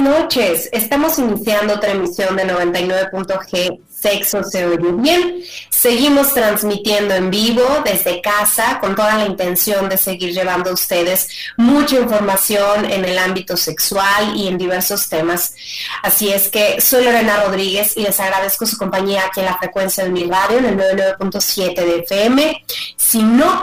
Noches, estamos iniciando otra emisión de 99.g Sexo se oye bien. Seguimos transmitiendo en vivo desde casa con toda la intención de seguir llevando a ustedes mucha información en el ámbito sexual y en diversos temas. Así es que soy Lorena Rodríguez y les agradezco su compañía aquí en la frecuencia de mi radio en el 99.7 de FM. Si no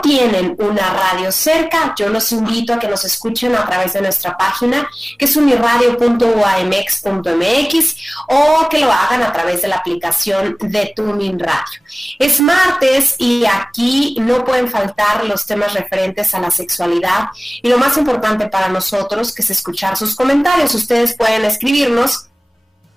tienen una radio cerca, yo los invito a que nos escuchen a través de nuestra página que es uniradio.uamx.mx o que lo hagan a través de la aplicación de Tuning Radio. Es martes y aquí no pueden faltar los temas referentes a la sexualidad y lo más importante para nosotros que es escuchar sus comentarios. Ustedes pueden escribirnos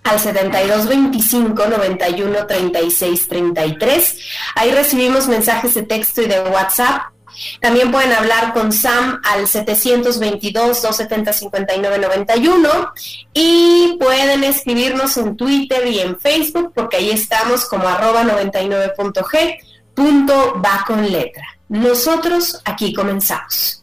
al 7225 91 36 33. Ahí recibimos mensajes de texto y de WhatsApp también pueden hablar con Sam al 722-270-5991 y pueden escribirnos en Twitter y en Facebook porque ahí estamos como arroba 99.g punto va con letra. Nosotros aquí comenzamos.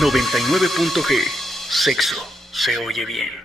...99.g... Sexo se oye bien.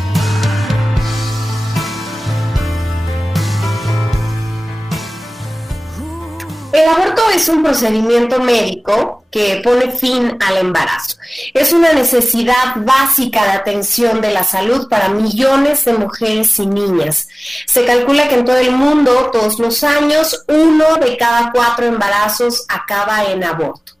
Es un procedimiento médico que pone fin al embarazo. Es una necesidad básica de atención de la salud para millones de mujeres y niñas. Se calcula que en todo el mundo, todos los años, uno de cada cuatro embarazos acaba en aborto.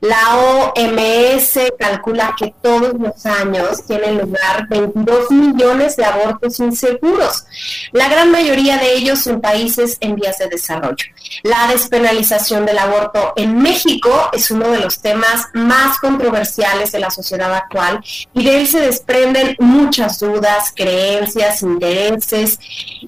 La OMS calcula que todos los años tienen lugar 22 millones de abortos inseguros, la gran mayoría de ellos en países en vías de desarrollo. La despenalización del aborto en México es uno de los temas más controversiales de la sociedad actual y de él se desprenden muchas dudas, creencias, intereses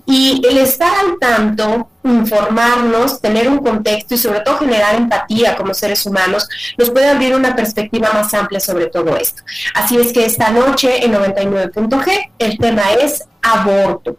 y el estar al tanto informarnos, tener un contexto y sobre todo generar empatía como seres humanos, nos puede abrir una perspectiva más amplia sobre todo esto. Así es que esta noche en 99.g el tema es aborto.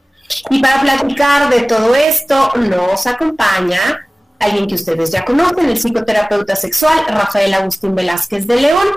Y para platicar de todo esto nos acompaña alguien que ustedes ya conocen, el psicoterapeuta sexual Rafael Agustín Velázquez de León.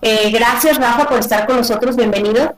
Eh, gracias Rafa por estar con nosotros, bienvenido.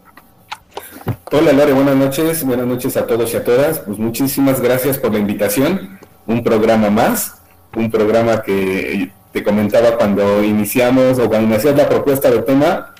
Hola Lore, buenas noches, buenas noches a todos y a todas. Pues muchísimas gracias por la invitación. Un programa más, un programa que te comentaba cuando iniciamos o cuando hacías la propuesta de tema,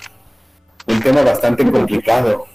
un tema bastante complicado.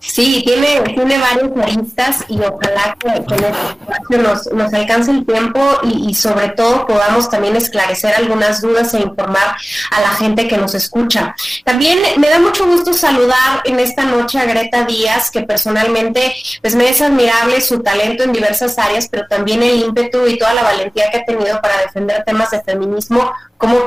Sí, tiene, tiene varias aristas y ojalá que, nos, nos, alcance el tiempo y, sobre todo podamos también esclarecer algunas dudas e informar a la gente que nos escucha. También me da mucho gusto saludar en esta noche a Greta Díaz, que personalmente pues me es admirable su talento en diversas áreas, pero también el ímpetu y toda la valentía que ha tenido para defender temas de feminismo como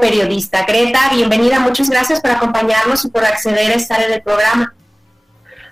periodista. Greta, bienvenida, muchas gracias por acompañarnos y por acceder a estar en el programa.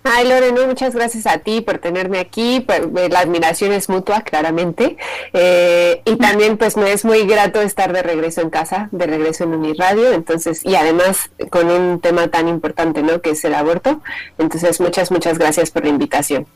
Ay, Lorena, muchas gracias a ti por tenerme aquí. Eh, la admiración es mutua, claramente. Eh, y también, pues, me es muy grato estar de regreso en casa, de regreso en Uniradio. Entonces, y además con un tema tan importante, ¿no? Que es el aborto. Entonces, muchas, muchas gracias por la invitación.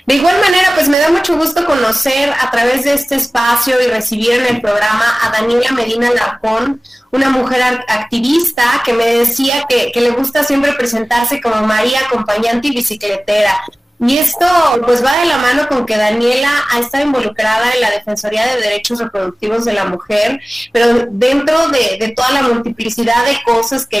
De igual manera, pues me da mucho gusto conocer a través de este espacio y recibir en el programa a Daniela Medina Larcón, una mujer activista que me decía que, que le gusta siempre presentarse como María acompañante y bicicletera. Y esto pues va de la mano con que Daniela ha estado involucrada en la Defensoría de Derechos Reproductivos de la Mujer, pero dentro de, toda la multiplicidad de cosas que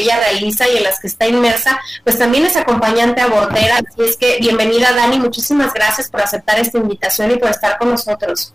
ella realiza y en las que está inmersa, pues también es acompañante abortera. Así es que bienvenida Dani, muchísimas gracias por aceptar esta invitación y por estar con nosotros.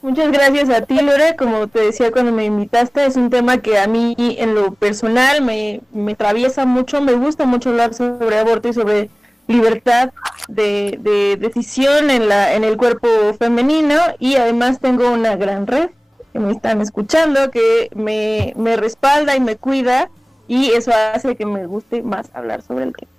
Muchas gracias a ti, Lore. Como te decía cuando me invitaste, es un tema que a mí en lo personal me, me atraviesa mucho, me gusta mucho hablar sobre aborto y sobre libertad de, decisión en, la, en el cuerpo femenino y además tengo una gran red que me están escuchando, que me, me respalda y me cuida y eso hace que me guste más hablar sobre el tema.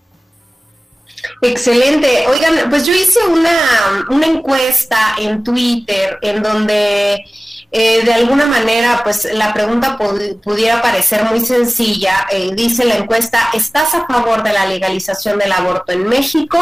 Excelente. Oigan, pues yo hice una, una encuesta en Twitter en donde eh, de alguna manera, pues la pregunta pudiera parecer muy sencilla. Eh, dice la encuesta, ¿estás a favor de la legalización del aborto en México?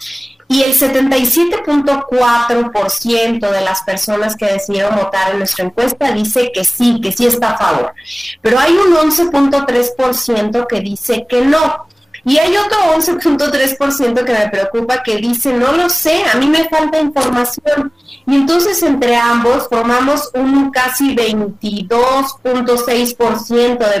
Y el 77.4% de las personas que decidieron votar en nuestra encuesta dice que sí, que sí está a favor. Pero hay un 11.3% que dice que no. Y hay otro 11.3% que me preocupa que dice, no lo sé, a mí me falta información. Y entonces entre ambos formamos un casi 22.6% de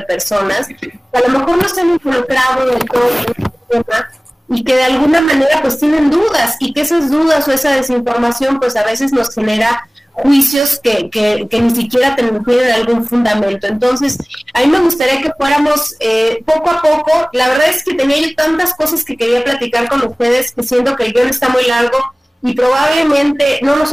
personas que a lo mejor no se han involucrado del todo en este tema y que de alguna manera pues tienen dudas y que esas dudas o esa desinformación pues a veces nos genera juicios que, que, que, ni siquiera tienen algún fundamento. Entonces, a mí me gustaría que fuéramos eh, poco a poco. La verdad es que tenía yo tantas cosas que quería platicar con ustedes que siento que el guion está muy largo y probablemente no nos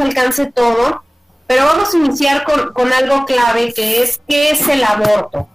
alcance todo, pero vamos a iniciar con, con algo clave que es qué es el aborto.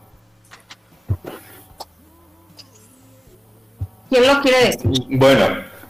¿Quién lo quiere decir? Bueno,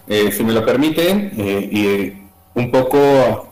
eh, si me lo permiten, eh, y un poco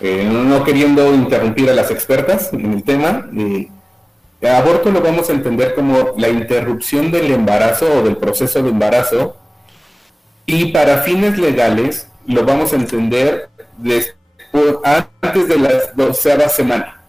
eh, no queriendo interrumpir a las expertas en el tema, el aborto lo vamos a entender como la interrupción del embarazo o del proceso de embarazo y para fines legales lo vamos a entender antes de la doceava semana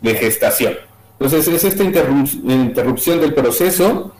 de gestación. Entonces es esta interrupción del proceso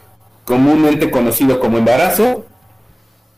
comúnmente conocido como embarazo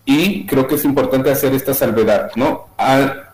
y creo que es importante hacer esta salvedad, ¿no?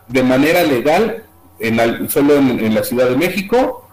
de manera legal en, solo en, la Ciudad de México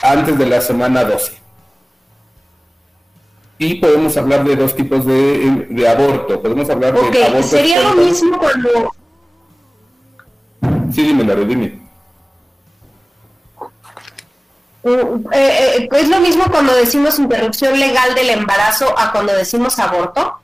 antes de la semana 12. Y podemos hablar de dos tipos de, aborto. Podemos hablar de aborto. Sería lo mismo cuando. Sí, dime, Laura, dime. Uh, eh, eh, ¿Es lo mismo cuando decimos interrupción legal del embarazo a cuando decimos aborto?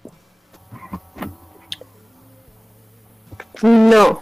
No.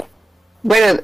Bueno,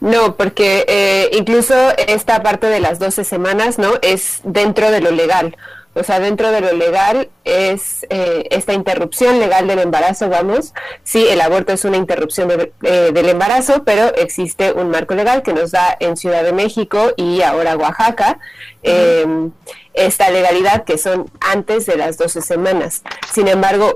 no, porque eh, incluso esta parte de las 12 semanas, ¿no? Es dentro de lo legal. O sea, dentro de lo legal es eh, esta interrupción legal del embarazo, vamos. Sí, el aborto es una interrupción eh, del embarazo, pero existe un marco legal que nos da en Ciudad de México y ahora Oaxaca em, esta legalidad que son antes de las 12 semanas. Sin embargo,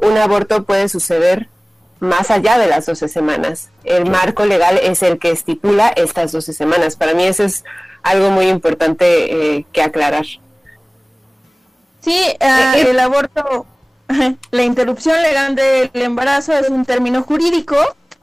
un aborto puede suceder más allá de las 12 semanas. El marco legal es el que estipula estas 12 semanas. Para mí eso es algo muy importante eh, que aclarar. Sí, eh, eh, el aborto, la interrupción legal del embarazo es un término jurídico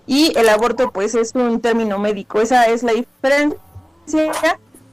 y el aborto pues es un término médico. Esa es la diferencia.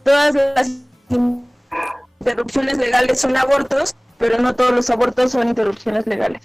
Todas las interrupciones legales son abortos, pero no todos los abortos son interrupciones legales.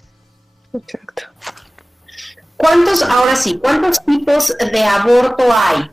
Exacto. ¿Cuántos, ahora sí, cuántos tipos de aborto hay?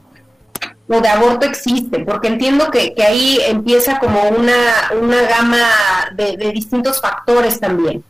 O de aborto existe, porque entiendo que, ahí empieza como una, una gama de, distintos factores también.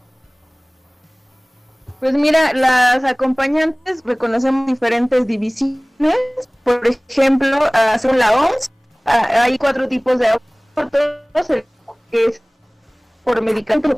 Pues mira, las acompañantes reconocemos diferentes divisiones. Por ejemplo, según la OMS, hay cuatro tipos de abortos, el que es por medicamento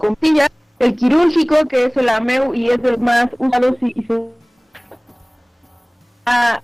el quirúrgico, que es el AMEU y es el más usado y, y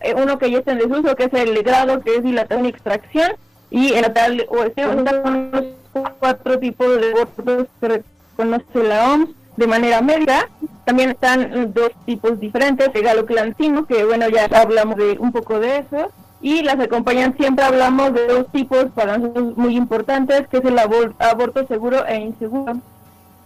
eh, uno que ya está en desuso, que es el grado, que es dilatación y extracción, y el tal o son los cuatro tipos de abortos que reconoce la OMS de manera médica. También están dos tipos diferentes, el galoclancino, que bueno, ya hablamos de un poco de eso, y las acompañan siempre hablamos de dos tipos para nosotros muy importantes, que es el aborto seguro e inseguro.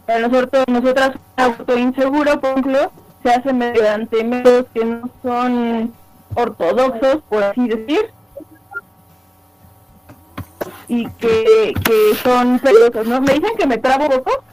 Para nosotros, nosotras, aborto inseguro, por ejemplo, se hace mediante métodos que no son ortodoxos, por así decir, y que, que son peligrosos, ¿no? Me dicen que me trabo un poco.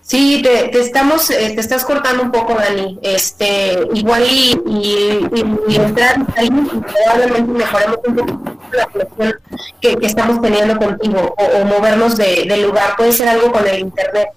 Sí, te, te estamos, eh, te estás cortando un poco, Dani. Este, igual y, y, entrar ahí, probablemente mejoremos un poco la conexión que, que estamos teniendo contigo, o, movernos de, de, lugar. Puede ser algo con el internet.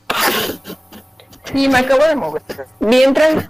Sí, me acabo de mover. Mientras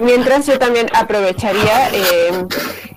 Mientras yo también aprovecharía eh,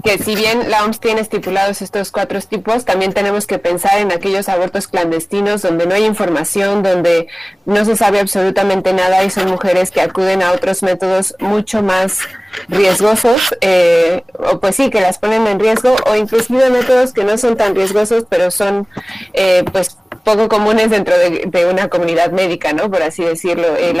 que si bien la OMS tiene estipulados estos cuatro tipos, también tenemos que pensar en aquellos abortos clandestinos donde no hay información, donde no se sabe absolutamente nada y son mujeres que acuden a otros métodos mucho más riesgosos, eh, o pues sí, que las ponen en riesgo, o inclusive métodos que no son tan riesgosos, pero son eh, pues poco comunes dentro de, una comunidad médica, ¿no? Por así decirlo. El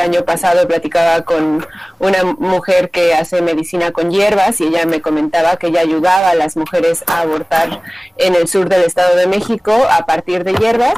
año pasado platicaba con una mujer que hace medicina con hierbas y ella me comentaba que ella ayudaba a las mujeres a abortar en el sur del Estado de México a partir de hierbas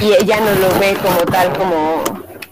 y ella no lo ve como tal como,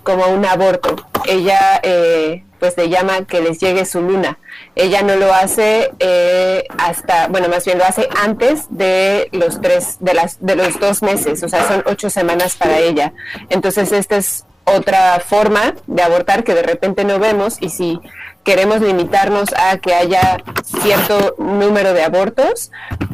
como un aborto. Ella eh, pues le llama que les llegue su luna. Ella no lo hace eh, hasta, bueno, más bien lo hace antes de los tres, de las, de los dos meses, o sea, son ocho semanas para ella. Entonces esta es otra forma de abortar que de repente no vemos y si queremos limitarnos a que haya cierto número de abortos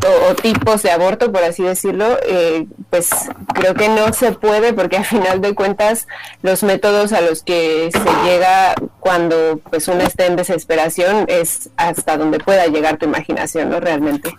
o, tipos de aborto, por así decirlo, eh, pues creo que no se puede porque al final de cuentas los métodos a los que se llega cuando pues uno está en desesperación es hasta donde pueda llegar tu imaginación, ¿no? Realmente.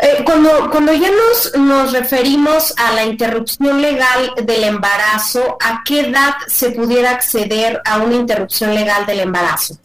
Eh, cuando, cuando ya nos, nos referimos a la interrupción legal del embarazo, ¿a qué edad se pudiera acceder a una interrupción legal del embarazo?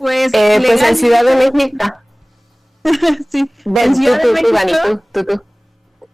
Pues, eh, pues en Ciudad de México. sí, en Ciudad de México.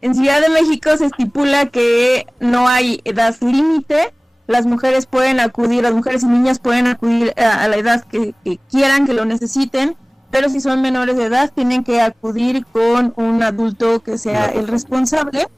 En Ciudad de México se estipula que no hay edad límite. Las mujeres pueden acudir, las mujeres y niñas pueden acudir a, la edad que quieran, que lo necesiten pero si son menores de edad tienen que acudir con un adulto que sea el responsable,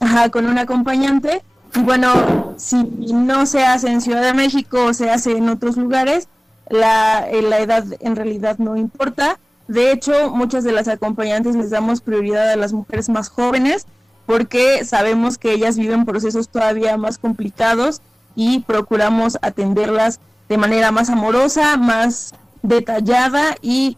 ajá, con un acompañante. Y bueno, si no se hace en Ciudad de México o se hace en otros lugares, la, eh, la edad en realidad no importa. De hecho, muchas de las acompañantes les damos prioridad a las mujeres más jóvenes porque sabemos que ellas viven procesos todavía más complicados y procuramos atenderlas de manera más amorosa, más detallada y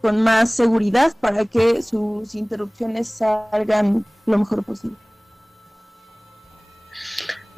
con más seguridad para que sus interrupciones salgan lo mejor posible.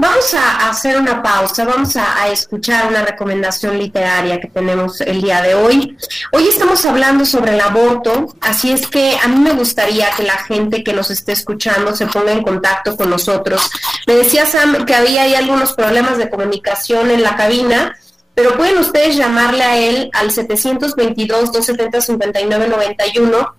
Vamos a hacer una pausa, vamos a, escuchar una recomendación literaria que tenemos el día de hoy. Hoy estamos hablando sobre el aborto, así es que a mí me gustaría que la gente que nos esté escuchando se ponga en contacto con nosotros. Me decía Sam que había ahí algunos problemas de comunicación en la cabina pero pueden ustedes llamarle a él al 722-270-5991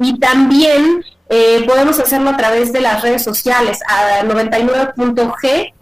y también eh, podemos hacerlo a través de las redes sociales a 99.g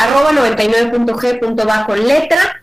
arroba 99.g va con letra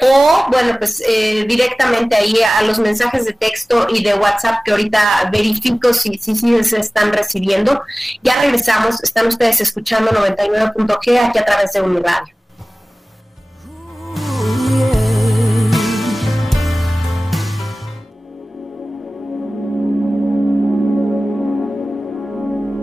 o bueno pues eh, directamente ahí a los mensajes de texto y de WhatsApp que ahorita verifico si si, si se están recibiendo ya regresamos están ustedes escuchando 99.g aquí a través de un radio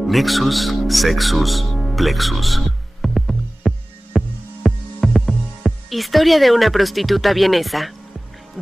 Nexus Sexus Plexus. Historia de una prostituta vienesa.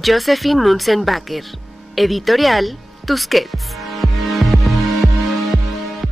Josephine Munzenbacher. Editorial Tusquets.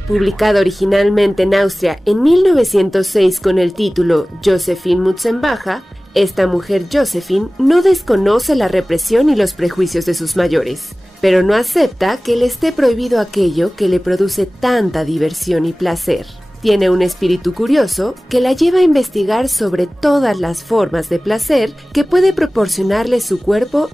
Publicado originalmente en Austria en 1906 con el título Josephine Mutzenbacher, esta mujer Josephine no desconoce la represión y los prejuicios de sus mayores, pero no acepta que le esté prohibido aquello que le produce tanta diversión y placer. Tiene un espíritu curioso que la lleva a investigar sobre todas las formas de placer que puede proporcionarle su cuerpo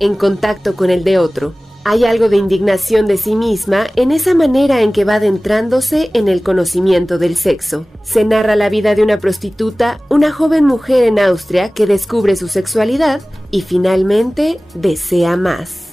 en contacto con el de otro, hay algo de indignación de sí misma en esa manera en que va adentrándose en el conocimiento del sexo. Se narra la vida de una prostituta, una joven mujer en Austria que descubre su sexualidad y finalmente desea más.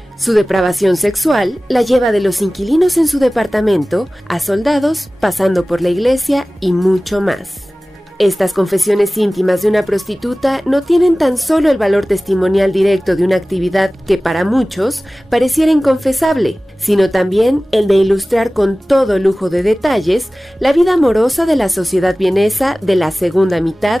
Su depravación sexual la lleva de los inquilinos en su departamento a soldados, pasando por la iglesia y mucho más. Estas confesiones íntimas de una prostituta no tienen tan solo el valor testimonial directo de una actividad que para muchos pareciera inconfesable, sino también el de ilustrar con todo lujo de detalles la vida amorosa de la sociedad vienesa de la segunda mitad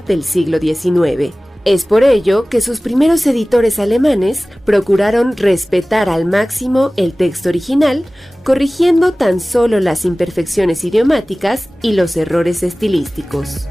del siglo XIX. Es por ello que sus primeros editores alemanes procuraron respetar al máximo el texto original, corrigiendo tan solo las imperfecciones idiomáticas y los errores estilísticos.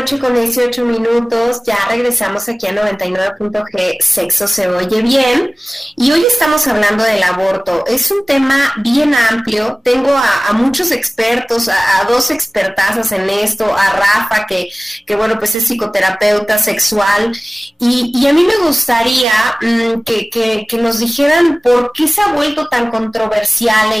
Con 18 minutos, ya regresamos aquí a 99.g, sexo se oye bien, y hoy estamos hablando del aborto. Es un tema bien amplio, tengo a, muchos expertos, a, dos expertazas en esto, a Rafa, que, que bueno, pues es psicoterapeuta sexual, y, a mí me gustaría mm, que, que nos dijeran por qué se ha vuelto tan controversial e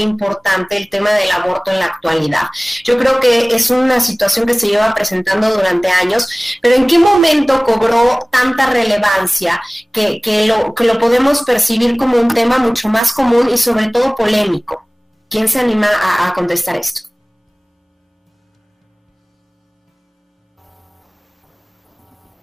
importante el tema del aborto en la actualidad. Yo creo que es una situación que se lleva presentando durante años, pero ¿en qué momento cobró tanta relevancia que, lo, que lo podemos percibir como un tema mucho más común y sobre todo polémico? ¿Quién se anima a, contestar esto?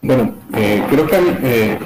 Bueno, eh, creo que eh,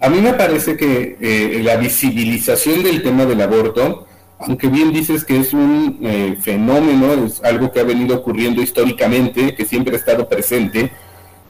a mí me parece que eh, la visibilización del tema del aborto, aunque bien dices que es un eh, fenómeno, es algo que ha venido ocurriendo históricamente, que siempre ha estado presente,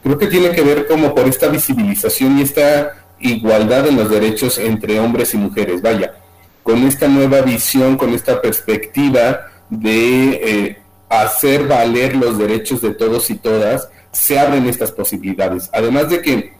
creo que tiene que ver como por esta visibilización y esta igualdad en los derechos entre hombres y mujeres, vaya, con esta nueva visión, con esta perspectiva de eh, hacer valer los derechos de todos y todas, se abren estas posibilidades. Además de que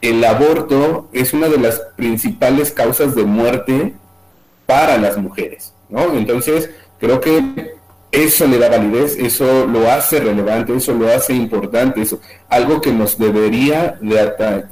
el aborto es una de las principales causas de muerte para las mujeres. Entonces, creo que eso le da validez, eso lo hace relevante, eso lo hace importante, eso, algo que nos debería de,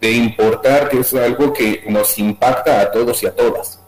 de importar, que es algo que nos impacta a todos y a todas.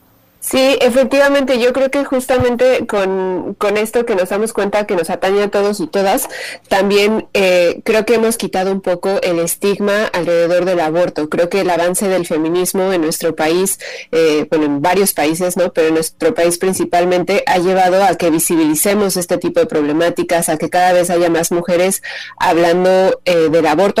Sí, efectivamente, yo creo que justamente con, con, esto que nos damos cuenta que nos atañe a todos y todas, también eh, creo que hemos quitado un poco el estigma alrededor del aborto. Creo que el avance del feminismo en nuestro país, eh, bueno, en varios países, ¿no? Pero en nuestro país principalmente ha llevado a que visibilicemos este tipo de problemáticas, a que cada vez haya más mujeres hablando eh, del aborto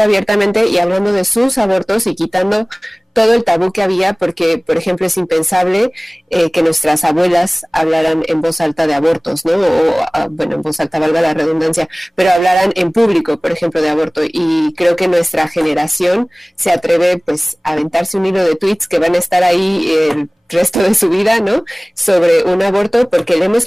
abiertamente y hablando de sus abortos y quitando todo el tabú que había, porque, por ejemplo, es impensable eh, que nuestras abuelas hablaran en voz alta de abortos, ¿no? O, ah, bueno, en voz alta valga la redundancia, pero hablaran en público, por ejemplo, de aborto. Y creo que nuestra generación se atreve, pues, a aventarse un hilo de tweets que van a estar ahí el resto de su vida, ¿no? Sobre un aborto, porque le hemos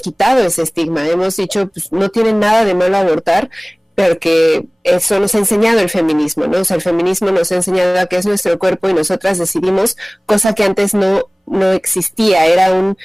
quitado ese estigma. Hemos dicho, pues, no tiene nada de malo abortar, porque eso nos ha enseñado el feminismo, ¿no? O sea, el feminismo nos ha enseñado a que es nuestro cuerpo y nosotras decidimos, cosa que antes no, no existía, era un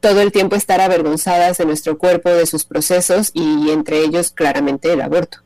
todo el tiempo estar avergonzadas de nuestro cuerpo, de sus procesos y entre ellos claramente el aborto.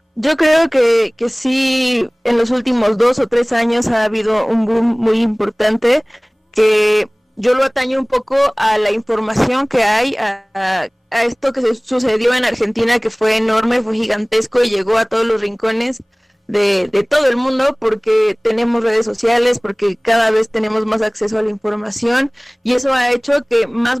Yo creo que, que sí, en los últimos dos o tres años ha habido un boom muy importante que yo lo ataño un poco a la información que hay, a, esto que sucedió en Argentina, que fue enorme, fue gigantesco y llegó a todos los rincones de, de, todo el mundo porque tenemos redes sociales, porque cada vez tenemos más acceso a la información y eso ha hecho que más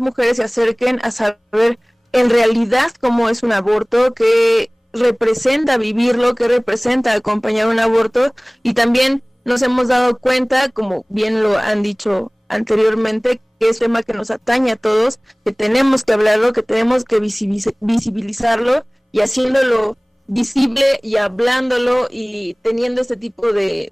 mujeres se acerquen a saber en realidad cómo es un aborto, qué representa vivirlo, qué representa acompañar un aborto y también nos hemos dado cuenta, como bien lo han dicho anteriormente, que es tema que nos atañe a todos, que tenemos que hablarlo, que tenemos que visibilizarlo y haciéndolo visible y hablándolo y teniendo este tipo de,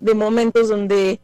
de momentos donde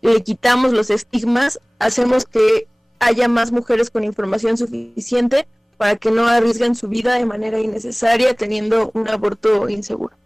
le quitamos los estigmas, hacemos que haya más mujeres con información suficiente para que no arriesguen su vida de manera innecesaria teniendo un aborto inseguro.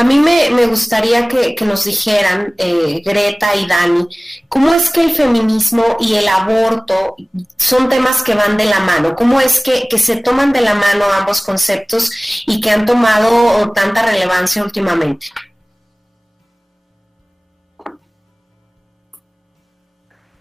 A mí me, gustaría que, nos dijeran, eh, Greta y Dani, ¿cómo es que el feminismo y el aborto son temas que van de la mano? ¿Cómo es que, que se toman de la mano ambos conceptos y que han tomado tanta relevancia últimamente?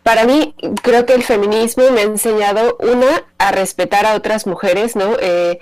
Para mí, creo que el feminismo me ha enseñado, una, a respetar a otras mujeres, ¿no? Eh,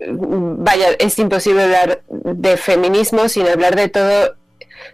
vaya, es imposible hablar de feminismo sin hablar de todo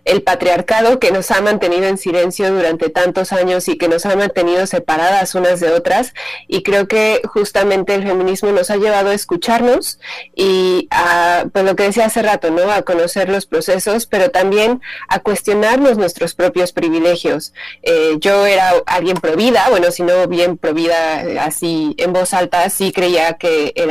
el patriarcado que nos ha mantenido en silencio durante tantos años y que nos ha mantenido separadas unas de otras. Y creo que justamente el feminismo nos ha llevado a escucharnos y a, pues lo que decía hace rato, ¿no? A conocer los procesos, pero también a cuestionarnos nuestros propios privilegios. Eh, yo era alguien provida, bueno, si no bien provida así en voz alta, sí creía que el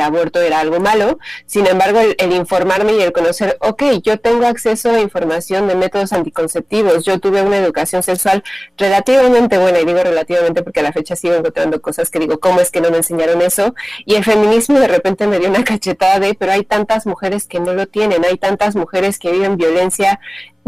aborto era algo malo. Sin embargo, el, el informarme y el conocer, ok, yo tengo acceso a información de métodos anticonceptivos. Yo tuve una educación sexual relativamente buena, y digo relativamente porque a la fecha sigo encontrando cosas que digo, ¿cómo es que no me enseñaron eso? Y el feminismo de repente me dio una cachetada de, pero hay tantas mujeres que no lo tienen, hay tantas mujeres que viven violencia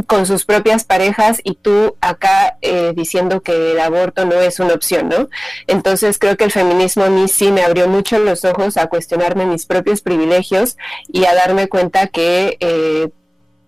con sus propias parejas y tú acá eh, diciendo que el aborto no es una opción, ¿no? Entonces creo que el feminismo a mí sí me abrió mucho los ojos a cuestionarme mis propios privilegios y a darme cuenta que eh,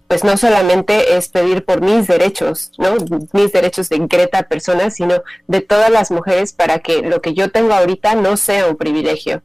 pues no solamente es pedir por mis derechos, ¿no? Mis derechos de Greta persona, sino de todas las mujeres para que lo que yo tengo ahorita no sea un privilegio.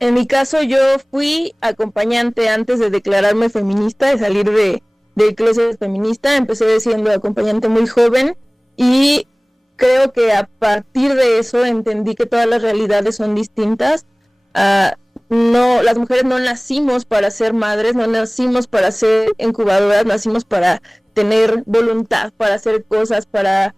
En mi caso yo fui acompañante antes de declararme feminista, de salir de, del closet feminista, empecé siendo acompañante muy joven y creo que a partir de eso entendí que todas las realidades son distintas. Uh, no, las mujeres no nacimos para ser madres, no nacimos para ser incubadoras, nacimos para tener voluntad, para hacer cosas, para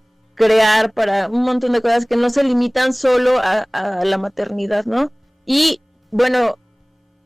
crear, para un montón de cosas que no se limitan solo a, la maternidad, ¿no? Y bueno,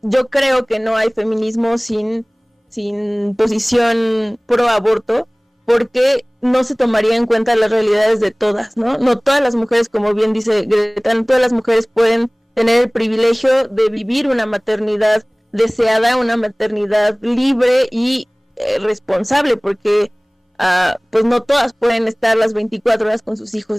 yo creo que no hay feminismo sin, sin posición pro aborto, porque no se tomaría en cuenta las realidades de todas, ¿no? No todas las mujeres, como bien dice Greta, no todas las mujeres pueden tener el privilegio de vivir una maternidad deseada, una maternidad libre y eh, responsable, porque ah, pues no todas pueden estar las 24 horas con sus hijos,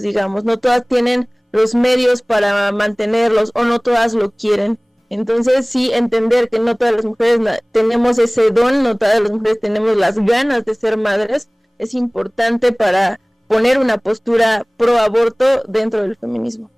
digamos, no todas tienen los medios para mantenerlos o no todas lo quieren. Entonces sí entender que no todas las mujeres tenemos ese don, no todas las mujeres tenemos las ganas de ser madres, es importante para poner una postura pro aborto dentro del feminismo.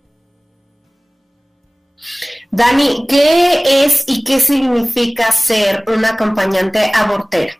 Dani, ¿qué es y qué significa ser una acompañante abortera?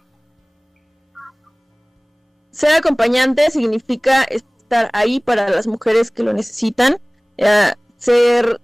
Ser acompañante significa estar ahí para las mujeres que lo necesitan, eh, ser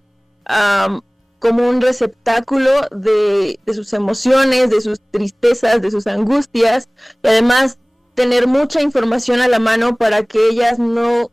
como un receptáculo de, sus emociones, de sus tristezas, de sus angustias, y además tener mucha información a la mano para que ellas no,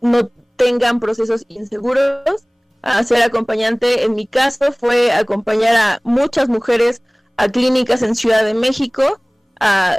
no tengan procesos inseguros a ser acompañante. En mi caso fue acompañar a muchas mujeres a clínicas en Ciudad de México, a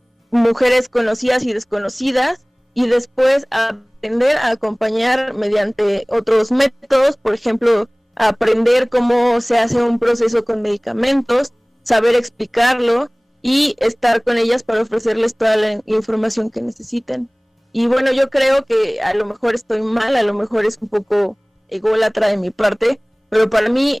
mujeres conocidas y desconocidas, y después aprender a acompañar mediante otros métodos, por ejemplo, aprender cómo se hace un proceso con medicamentos, saber explicarlo y estar con ellas para ofrecerles toda la información que necesiten. Y bueno, yo creo que a lo mejor estoy mal, a lo mejor es un poco ególatra de mi parte, pero para mí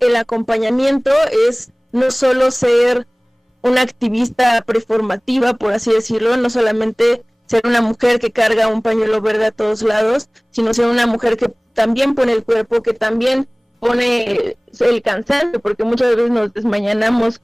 el acompañamiento es no solo ser una activista preformativa, por así decirlo, no solamente ser una mujer que carga un pañuelo verde a todos lados, sino ser una mujer que también pone el cuerpo, que también pone el cansancio, porque muchas veces nos desmañanamos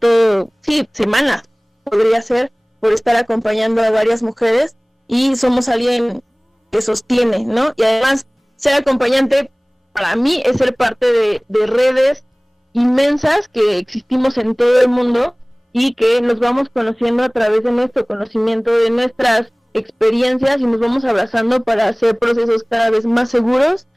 todo, sí, semanas podría ser, por estar acompañando a varias mujeres y somos alguien que sostiene, ¿no? Y además, ser acompañante para mí es ser parte de, de redes inmensas que existimos en todo el mundo y que nos vamos conociendo a través de nuestro conocimiento, de nuestras experiencias y nos vamos abrazando para hacer procesos cada vez más seguros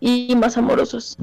y más amorosos.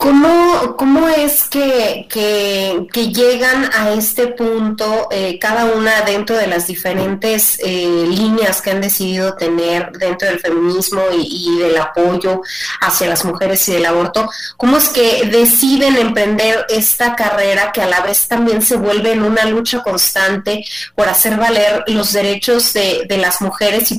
¿Cómo, ¿Cómo es que, que, llegan a este punto eh, cada una dentro de las diferentes eh, líneas que han decidido tener dentro del feminismo y, del apoyo hacia las mujeres y del aborto? ¿Cómo es que deciden emprender esta carrera que a la vez también se vuelve en una lucha constante por hacer valer los derechos de, de las mujeres y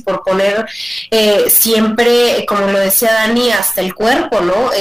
por poner eh, siempre, como lo decía Dani, hasta el cuerpo, ¿no?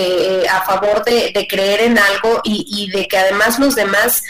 a favor de de, creer en algo y, de que además los demás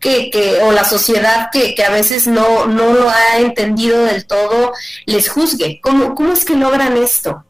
que, o la sociedad que, que, a veces no, no lo ha entendido del todo les juzgue. ¿Cómo, cómo es que logran esto?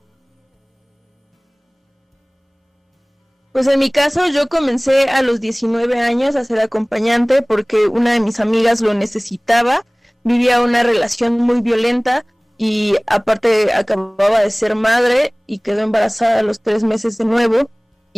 Pues en mi caso yo comencé a los 19 años a ser acompañante porque una de mis amigas lo necesitaba, vivía una relación muy violenta y aparte acababa de ser madre y quedó embarazada a los tres meses de nuevo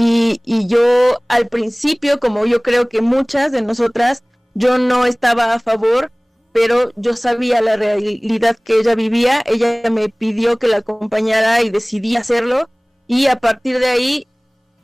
y, yo al principio, como yo creo que muchas de nosotras, yo no estaba a favor, pero yo sabía la realidad que ella vivía, ella me pidió que la acompañara y decidí hacerlo y a partir de ahí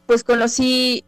pues conocí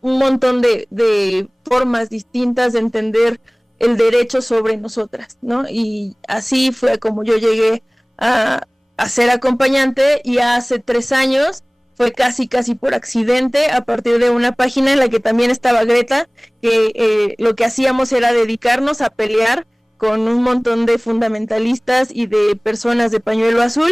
un montón de, de formas distintas de entender el derecho sobre nosotras, ¿no? Y así fue como yo llegué a, a ser acompañante y hace tres años fue casi casi por accidente a partir de una página en la que también estaba Greta, que eh, lo que hacíamos era dedicarnos a pelear con un montón de fundamentalistas y de personas de pañuelo azul.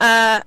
A,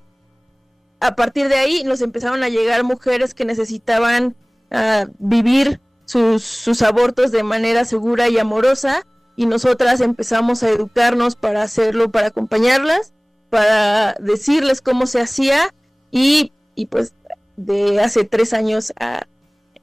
a partir de ahí nos empezaron a llegar mujeres que necesitaban ah, vivir sus, sus abortos de manera segura y amorosa y nosotras empezamos a educarnos para hacerlo, para acompañarlas, para decirles cómo se hacía y y pues de hace tres años a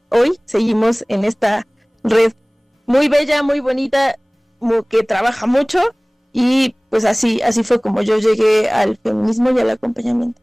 hoy seguimos en esta red muy bella, muy bonita, que trabaja mucho y pues así, así fue como yo llegué al feminismo y al acompañamiento.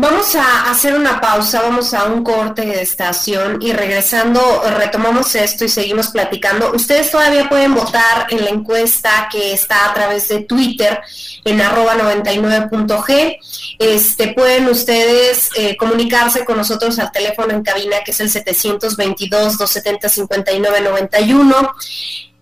Vamos a hacer una pausa, vamos a un corte de estación y regresando retomamos esto y seguimos platicando. Ustedes todavía pueden votar en la encuesta que está a través de Twitter en arroba 99.g. Este, pueden ustedes eh, comunicarse con nosotros al teléfono en cabina que es el 722-270-5991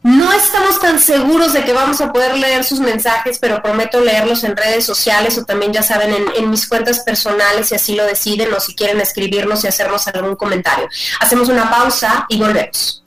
no estamos tan seguros de que vamos a poder leer sus mensajes, pero prometo leerlos en redes sociales o también ya saben en, mis cuentas personales si así lo deciden o si quieren escribirnos y hacernos algún comentario. Hacemos una pausa y volvemos.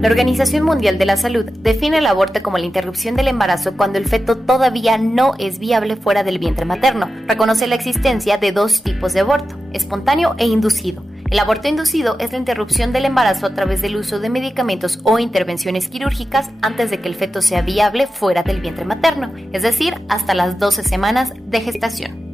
La Organización Mundial de la Salud define el aborto como la interrupción del embarazo cuando el feto todavía no es viable fuera del vientre materno. Reconoce la existencia de dos tipos de aborto, espontáneo e inducido. El aborto inducido es la interrupción del embarazo a través del uso de medicamentos o intervenciones quirúrgicas antes de que el feto sea viable fuera del vientre materno, es decir, hasta las 12 semanas de gestación.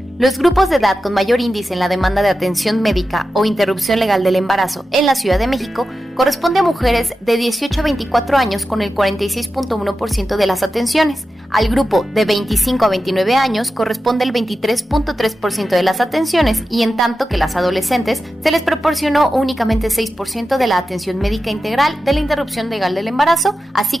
Los grupos de edad con mayor índice en la demanda de atención médica o interrupción legal del embarazo en la Ciudad de México corresponde a mujeres de 18 a 24 años con el 46.1% de las atenciones. Al grupo de 25 a 29 años corresponde el 23.3% de las atenciones y en tanto que las adolescentes se les proporcionó únicamente 6% de la atención médica integral de la interrupción legal del embarazo, así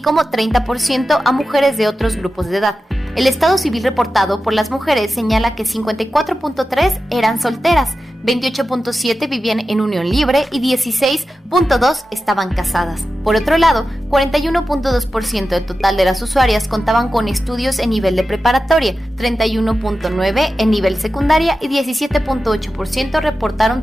como 30% a mujeres de otros grupos de edad. El estado civil reportado por las mujeres señala que 54.3 eran solteras, 28.7 vivían en unión libre y 16.2 estaban casadas. Por otro lado, 41.2% del total de las usuarias contaban con estudios en nivel de preparatoria, 31.9 en nivel secundaria y 17.8% reportaron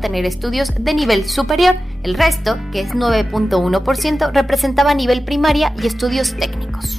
tener estudios de nivel superior. El resto, que es 9.1%, representaba nivel primaria y estudios técnicos.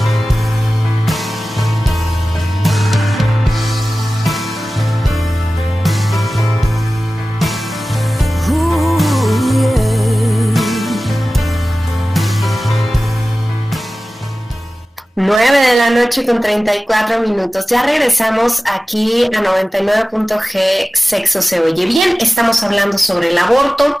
9 de la noche con 34 minutos. Ya regresamos aquí a 99.g Sexo se oye bien. Estamos hablando sobre el aborto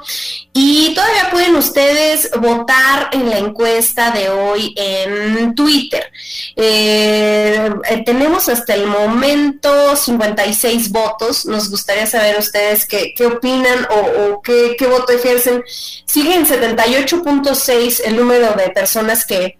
y todavía pueden ustedes votar en la encuesta de hoy en Twitter. Eh, eh, tenemos hasta el momento 56 votos. Nos gustaría saber ustedes qué, opinan o, qué, qué voto ejercen. Siguen 78.6 el número de personas que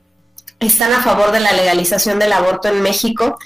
están a favor de la legalización del aborto en México.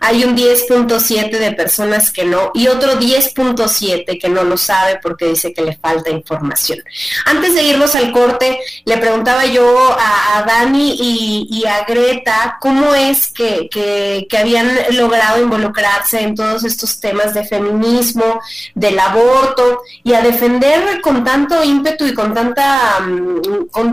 Hay un 10.7 de personas que no y otro 10.7 que no lo sabe porque dice que le falta información. Antes de irnos al corte, le preguntaba yo a, Dani y, a Greta cómo es que, habían logrado involucrarse en todos estos temas de feminismo, del aborto y a defender con tanto ímpetu y con, tanta, mm, con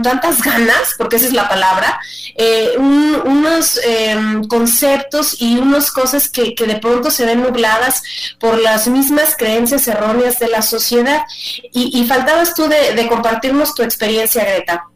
tantas ganas, porque esa es la palabra, eh, unos em, conceptos y unas cosas que, de pronto se ven nubladas por las mismas creencias erróneas de la sociedad. Y, faltabas tú de compartirnos tu experiencia, Greta.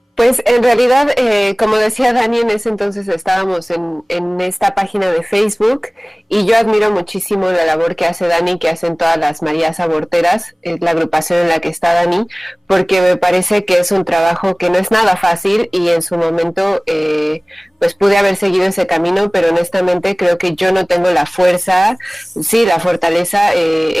Pues en realidad, eh, como decía Dani, en ese entonces estábamos en, en, esta página de Facebook y yo admiro muchísimo la labor que hace Dani, que hacen todas las Marías Aborteras, es la agrupación en la que está Dani, porque me parece que es un trabajo que no es nada fácil y en su momento eh, pues pude haber seguido ese camino, pero honestamente creo que yo no tengo la fuerza, sí, la fortaleza eh,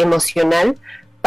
emocional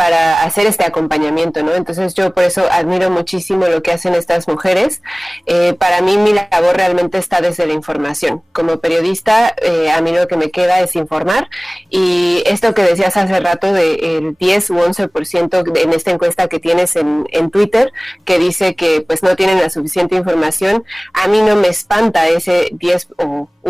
para hacer este acompañamiento, ¿no? Entonces yo por eso admiro muchísimo lo que hacen estas mujeres. Eh, para mí mi labor realmente está desde la información. Como periodista, eh, a mí lo que me queda es informar y esto que decías hace rato del 10 u 11% en esta encuesta que tienes en, en Twitter, que dice que pues no tienen la suficiente información, a mí no me espanta ese 10 o u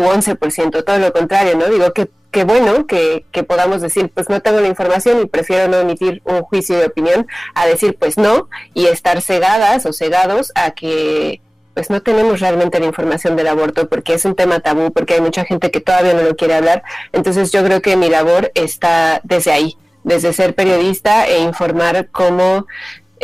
11%, todo lo contrario, ¿no? Digo que qué bueno que, podamos decir, pues no tengo la información y prefiero no emitir un juicio de opinión a decir, pues no, y estar cegadas o cegados a que pues no tenemos realmente la información del aborto porque es un tema tabú, porque hay mucha gente que todavía no lo quiere hablar. Entonces yo creo que mi labor está desde ahí, desde ser periodista e informar cómo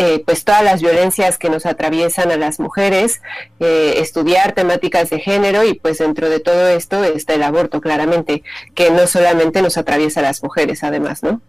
eh, pues todas las violencias que nos atraviesan a las mujeres, eh, estudiar temáticas de género y pues dentro de todo esto está el aborto claramente, que no solamente nos atraviesa a las mujeres además, ¿no?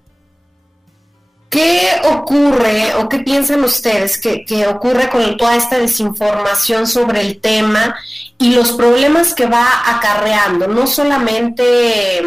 ¿Qué ocurre o qué piensan ustedes que, que, ocurre con toda esta desinformación sobre el tema y los problemas que va acarreando? No solamente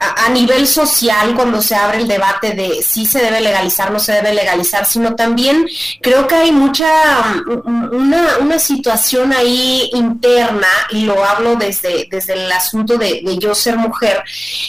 a, nivel social cuando se abre el debate de si se debe legalizar, no se debe legalizar, sino también creo que hay mucha, mm, una, una situación ahí interna, y lo hablo desde, desde el asunto de, yo ser mujer,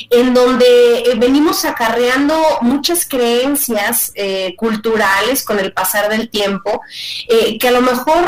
en donde eh, venimos acarreando muchas creencias eh, culturales con el pasar del tiempo, eh, que a lo mejor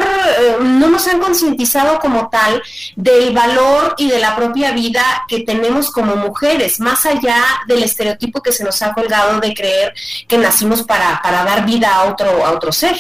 no nos han concientizado como tal del valor y de la propia vida que tenemos como mujeres, allá del estereotipo que se nos ha colgado de creer que nacimos para, dar vida a otro, a otro ser.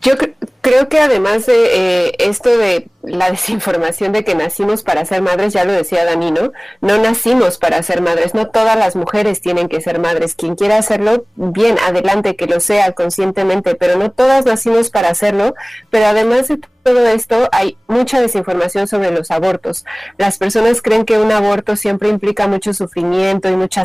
Yo creo que además de eh, esto de la desinformación de que nacimos para ser madres, ya lo decía Danino, no nacimos para ser madres, no todas las mujeres tienen que ser madres. Quien quiera hacerlo, bien, adelante, que lo sea conscientemente, pero no todas nacimos para hacerlo. Pero además de todo esto, hay mucha desinformación sobre los abortos. Las personas creen que un aborto siempre implica mucho sufrimiento y mucha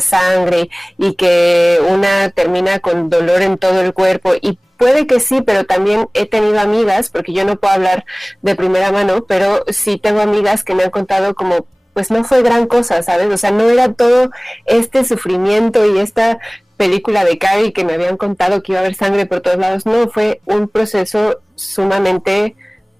sangre y que una termina con dolor en todo el cuerpo y Puede que sí, pero también he tenido amigas, porque yo no puedo hablar de primera mano, pero sí tengo amigas que me han contado como, pues no fue gran cosa, ¿sabes? O sea, no era todo este sufrimiento y esta película de Carrie que me habían contado que iba a haber sangre por todos lados, no, fue un proceso sumamente,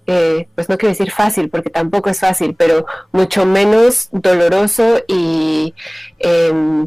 eh, pues no quiero decir fácil, porque tampoco es fácil, pero mucho menos doloroso y... Eh,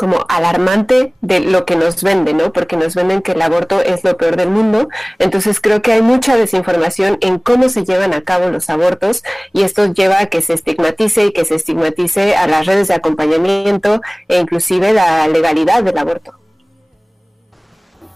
como alarmante de lo que nos venden, ¿no? Porque nos venden que el aborto es lo peor del mundo. Entonces creo que hay mucha desinformación en cómo se llevan a cabo los abortos y esto lleva a que se estigmatice y que se estigmatice a las redes de acompañamiento e inclusive la legalidad del aborto.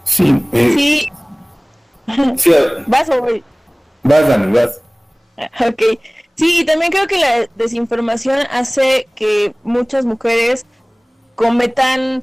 Sí. Eh, sí. sí vas o voy. Vas, Dani, vas. Ok. Sí, y también creo que la desinformación hace que muchas mujeres cometan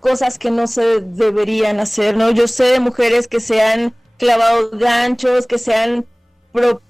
cosas que no se deberían hacer, ¿no? Yo sé de mujeres que se han clavado ganchos, que se han,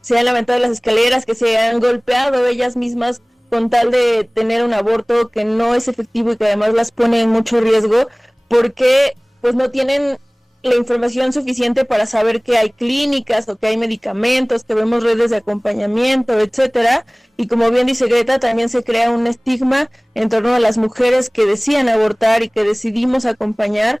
se han levantado las escaleras, que se han golpeado ellas mismas con tal de tener un aborto que no es efectivo y que además las pone en mucho riesgo porque pues no tienen la información suficiente para saber que hay clínicas o que hay medicamentos, que vemos redes de acompañamiento, etcétera. Y como bien dice Greta, también se crea un estigma en torno a las mujeres que decían abortar y que decidimos acompañar,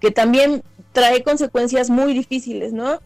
que también trae consecuencias muy difíciles, ¿no?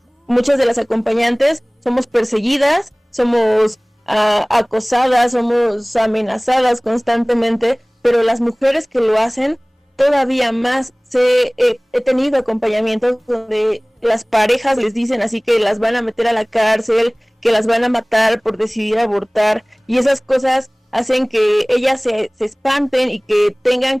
Muchas de las acompañantes somos perseguidas, somos ah, acosadas, somos amenazadas constantemente, pero las mujeres que lo hacen todavía más. Se, he tenido acompañamientos donde las parejas les dicen así que las van a meter a la cárcel, que las van a matar por decidir abortar y esas cosas hacen que ellas se, se espanten y que tengan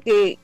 que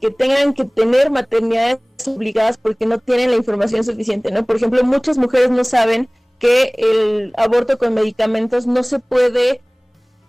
que tengan que tener maternidades obligadas porque no tienen la información suficiente, ¿no? Por ejemplo, muchas mujeres no saben que el aborto con medicamentos no se puede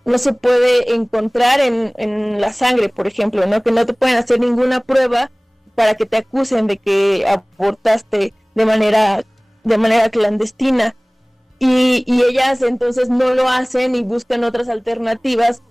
no se puede encontrar en, en, la sangre, por ejemplo, ¿no? Que no te pueden hacer ninguna prueba para que te acusen de que abortaste de manera, de manera clandestina. Y, y ellas entonces no lo hacen y buscan otras alternativas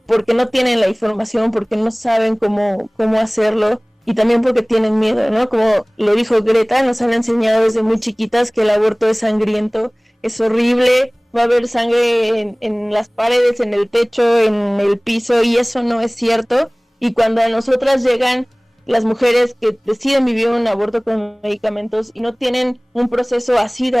porque no tienen la información, porque no saben cómo, cómo hacerlo y también porque tienen miedo, ¿no? Como lo dijo Greta, nos han enseñado desde muy chiquitas que el aborto es sangriento, es horrible, va a haber sangre en, las paredes, en el techo, en el piso, y eso no es cierto. Y cuando a nosotras llegan las mujeres que deciden vivir un aborto con medicamentos y no tienen un proceso así de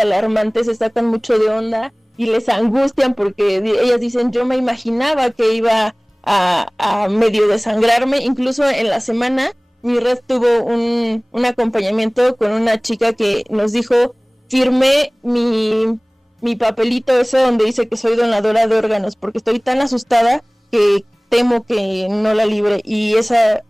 alarmante, se sacan mucho de onda y les angustian porque ellas dicen, yo me imaginaba que iba a, a medio desangrarme, incluso en la semana mi red tuvo un, un acompañamiento con una chica que nos dijo, firmé mi mi papelito ese donde dice que soy donadora de órganos, porque estoy tan asustada que temo que no la libre y esa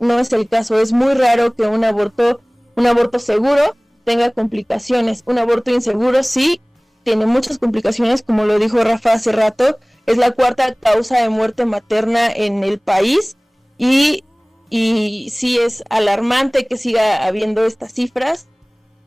no es el caso. Es muy raro que un aborto, un aborto seguro tenga complicaciones. Un aborto inseguro sí tiene muchas complicaciones, como lo dijo Rafa hace rato. Es la cuarta causa de muerte materna en el país y, y sí es alarmante que siga habiendo estas cifras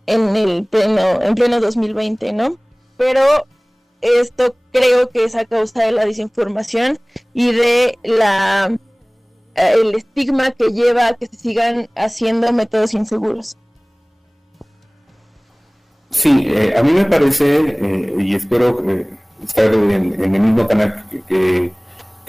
en el pleno, en pleno 2020, ¿no? Pero esto creo que es a causa de la desinformación y de la eh, el estigma que lleva a que se sigan haciendo métodos inseguros. Sí, eh, a mí me parece, eh, y espero estar en, el mismo canal que,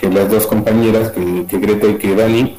las dos compañeras, que, que, Greta y que Dani,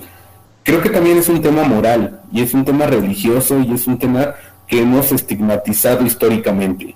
creo que también es un tema moral, y es un tema religioso, y es un tema que hemos estigmatizado históricamente.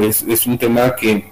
Es, es un tema que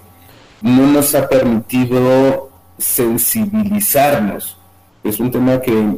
no nos ha permitido sensibilizarnos. Es un tema que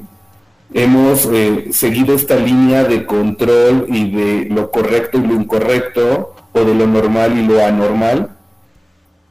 hemos eh, seguido esta línea de control y de lo correcto y lo incorrecto, o de lo normal y lo anormal,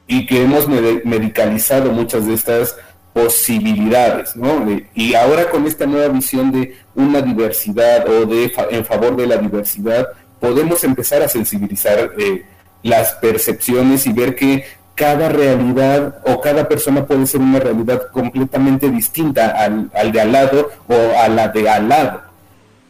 y que hemos medicalizado muchas de estas posibilidades, ¿no? y ahora con esta nueva visión de una diversidad o de en favor de la diversidad, podemos empezar a sensibilizar eh, las percepciones y ver que cada realidad o cada persona puede ser una realidad completamente distinta al, de al lado o a la de al lado.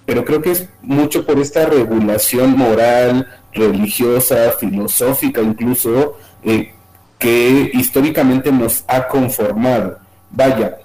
Pero creo que es mucho por esta regulación moral, religiosa, filosófica incluso, eh, que históricamente nos ha conformado. Vaya,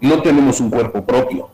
no tenemos un cuerpo propio.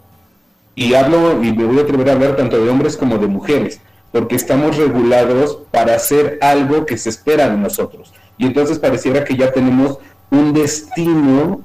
Y hablo, y me voy a atrever a hablar tanto de hombres como de mujeres, porque estamos regulados para hacer algo que se espera de nosotros y entonces pareciera que ya tenemos un destino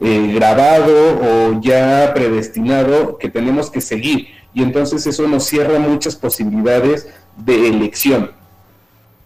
eh, grabado o ya predestinado que tenemos que seguir y entonces eso nos cierra muchas posibilidades de elección.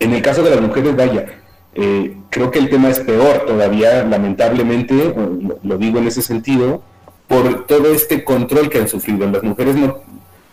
En el caso de las mujeres, vaya, eh, creo que el tema es peor todavía, lamentablemente, lo, digo en ese sentido, por todo este control que han sufrido. Las mujeres no,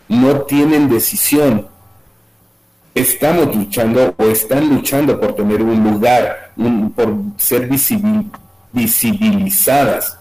no tienen decisión, estamos luchando o están luchando por tener un lugar, por ser visibilizadas.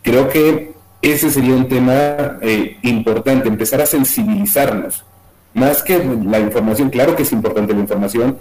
Creo que ese sería un tema eh, importante, empezar a sensibilizarnos. Más que la información, claro que es importante la información,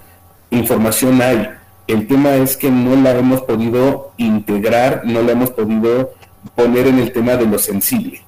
información hay. El tema es que no la hemos podido integrar, no la hemos podido poner en el tema de lo sensible.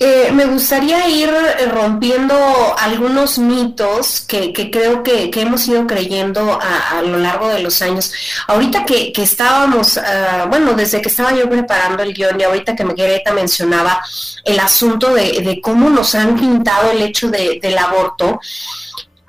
Eh, me gustaría ir eh, rompiendo algunos mitos que, creo que, hemos ido creyendo a, lo largo de los años. Ahorita que, estábamos, ah, bueno, desde que estaba yo preparando el guion y ahorita que Greta mencionaba el asunto de, cómo nos han pintado el hecho del aborto,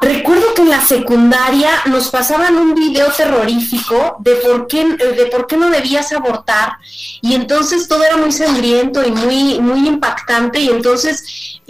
Recuerdo que en la secundaria nos pasaban un video terrorífico de por qué, de por qué no debías abortar y entonces todo era muy sangriento y muy, muy impactante y entonces,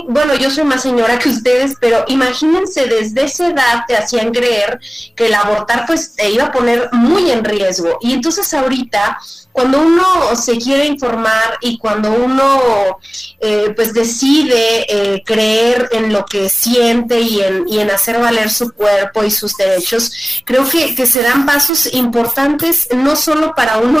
bueno, yo soy más señora que ustedes, pero imagínense desde esa edad te hacían creer que el abortar pues te iba a poner muy en riesgo. Y entonces ahorita cuando uno se quiere informar y cuando uno eh, pues decide eh, creer en lo que siente y en, y en, hacer valer su cuerpo y sus derechos, creo que, que se dan pasos importantes no solo para uno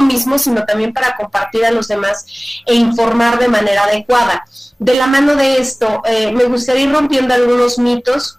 mismo, sino también para compartir a los demás e informar de manera adecuada. De la mano de esto, eh, me gustaría ir rompiendo algunos mitos.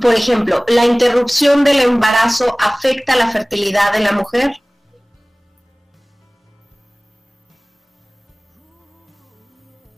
Por ejemplo, ¿la interrupción del embarazo afecta la fertilidad de la mujer?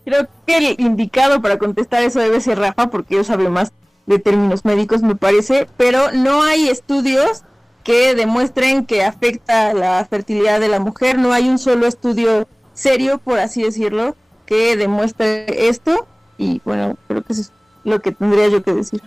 Creo que el indicado para contestar eso debe ser Rafa, porque yo sabe más de términos médicos, me parece, pero no hay estudios que demuestren que afecta la fertilidad de la mujer, no hay un solo estudio serio, por así decirlo, que demuestre esto, y bueno, creo que eso es lo que tendría yo que decir.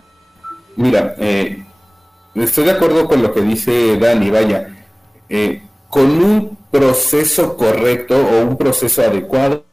Mira, eh, estoy de acuerdo con lo que dice Dani, vaya, eh, con un proceso correcto o un proceso adecuado,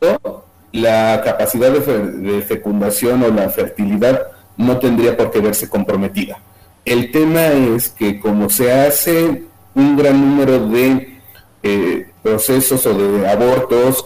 la capacidad de, fecundación o la fertilidad no tendría por qué verse comprometida. El tema es que como se hace un gran número de eh, procesos o de abortos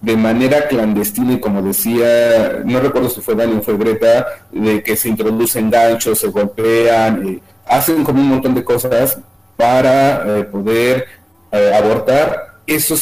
de manera clandestina y como decía, no recuerdo si fue Dani o fue Greta, de que se introducen ganchos, se golpean, eh, hacen como un montón de cosas para eh, poder abortar, eso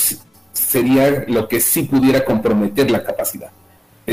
sería lo que sí pudiera comprometer la capacidad.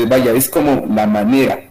Vaya, es como la manera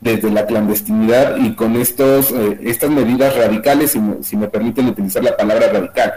desde la clandestinidad y con estos, eh, estas medidas radicales, si me, permiten utilizar la palabra radical.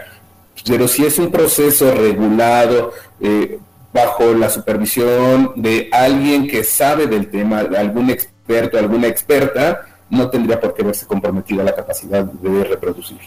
Pero si es un proceso regulado, eh, bajo la supervisión de alguien que sabe del tema, de algún experto, alguna experta, no tendría por qué verse comprometida la capacidad de reproducir.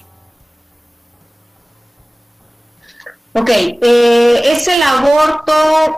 Ok, eh, es el aborto,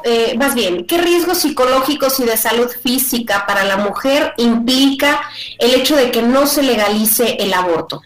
eh, más bien, ¿qué riesgos psicológicos y de salud física para la mujer implica el hecho de que no se legalice el aborto?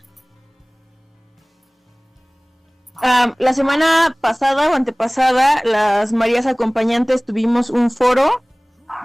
Ah, la semana pasada o antepasada, las Marías acompañantes tuvimos un foro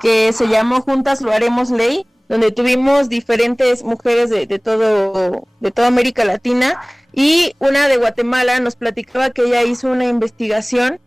que se llamó Juntas lo haremos ley, donde tuvimos diferentes mujeres de, de todo de toda América Latina y una de Guatemala nos platicaba que ella hizo una investigación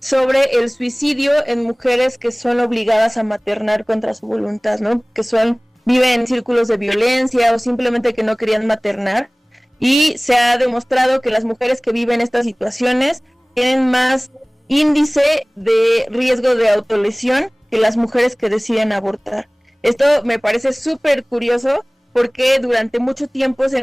sobre el suicidio en mujeres que son obligadas a maternar contra su voluntad, ¿no? Que son viven en círculos de violencia o simplemente que no querían maternar y se ha demostrado que las mujeres que viven estas situaciones tienen más índice de riesgo de autolesión que las mujeres que deciden abortar. Esto me parece súper curioso porque durante mucho tiempo se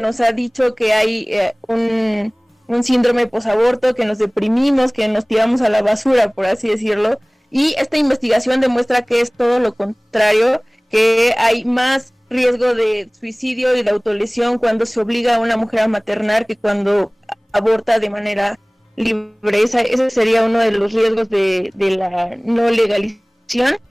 nos ha dicho que hay eh, un, un síndrome posaborto, que nos deprimimos, que nos tiramos a la basura, por así decirlo. Y esta investigación demuestra que es todo lo contrario, que hay más riesgo de suicidio y de autolesión cuando se obliga a una mujer a maternar que cuando aborta de manera libre. ese sería uno de los riesgos de, de la no legalización.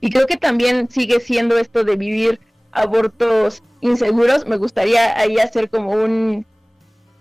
Y creo que también sigue siendo esto de vivir abortos inseguros. Me gustaría ahí hacer como un,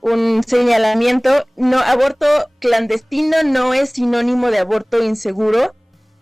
un señalamiento. No, aborto clandestino no es sinónimo de aborto inseguro.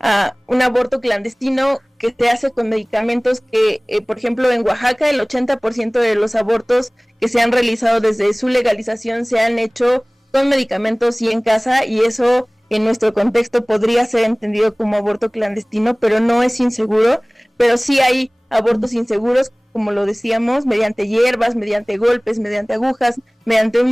Uh, un aborto clandestino que se hace con medicamentos que, eh, por ejemplo, en Oaxaca el 80% de los abortos que se han realizado desde su legalización se han hecho con medicamentos y en casa y eso en nuestro contexto podría ser entendido como aborto clandestino, pero no es inseguro, pero sí hay abortos inseguros como lo decíamos, mediante hierbas, mediante golpes, mediante agujas, mediante un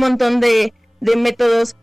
montón de, métodos,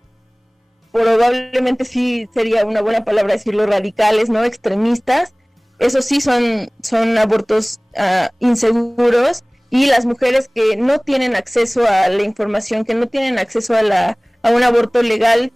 probablemente sí sería una buena palabra decirlo, radicales, ¿no? Extremistas. Eso sí son, son abortos uh, inseguros y las mujeres que no tienen acceso a la información, que no tienen acceso a, la, a un aborto legal,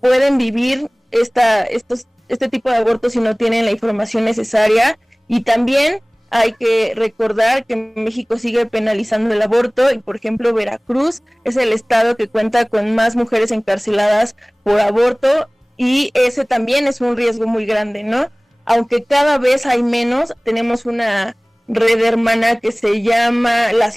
pueden vivir esta, estos, este tipo de abortos si no tienen la información necesaria. Y también hay que recordar que México sigue penalizando el aborto y, por ejemplo, Veracruz es el estado que cuenta con más mujeres encarceladas por aborto y ese también es un riesgo muy grande, ¿no? Aunque cada vez hay menos, tenemos una red hermana que se llama Las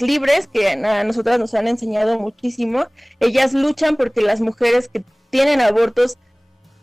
Libres, que a nosotras nos han enseñado muchísimo. Ellas luchan porque las mujeres que tienen abortos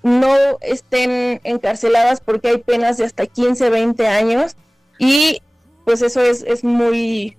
no estén encarceladas porque hay penas de hasta 15, 20 años y pues eso es, es muy,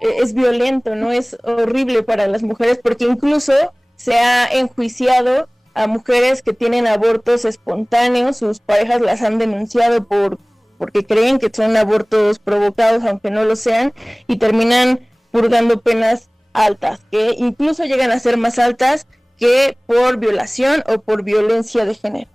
e, es violento, ¿no? Es horrible para las mujeres porque incluso se ha enjuiciado a mujeres que tienen abortos espontáneos, sus parejas las han denunciado por porque creen que son abortos provocados aunque no lo sean y terminan purgando penas altas, que incluso llegan a ser más altas que por violación o por violencia de género.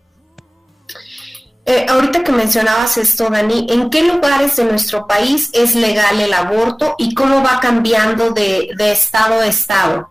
Eh, ahorita que mencionabas esto, Dani, ¿en qué lugares de nuestro país es legal el aborto y cómo va cambiando de, estado a estado?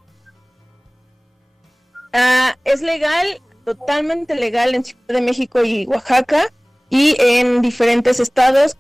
Ah, es legal, totalmente legal en Ciudad de México y Oaxaca y en diferentes estados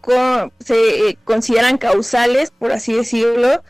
se eh, consideran causales, por así decirlo,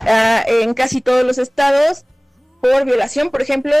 ah, en casi todos los estados por violación, por ejemplo,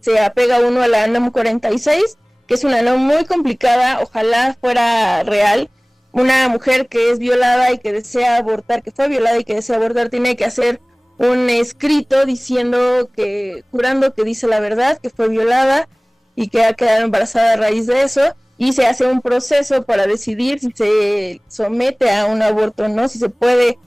se apega uno a la NOM 46 que es una no muy complicada, ojalá fuera real. Una mujer que es violada y que desea abortar, que fue violada y que desea abortar, tiene que hacer un escrito diciendo que, jurando que dice la verdad, que fue violada y que ha quedado embarazada a raíz de eso, y se hace un proceso para decidir si se somete a un aborto o no, si se puede,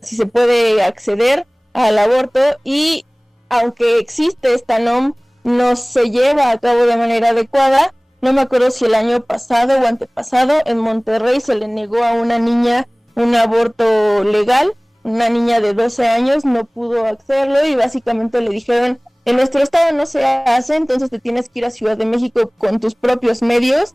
si se puede acceder al aborto, y aunque existe esta NOM no se lleva a cabo de manera adecuada. No me acuerdo si el año pasado o antepasado en Monterrey se le negó a una niña un aborto legal. Una niña de 12 años no pudo hacerlo y básicamente le dijeron, en nuestro estado no se hace, entonces te tienes que ir a Ciudad de México con tus propios medios.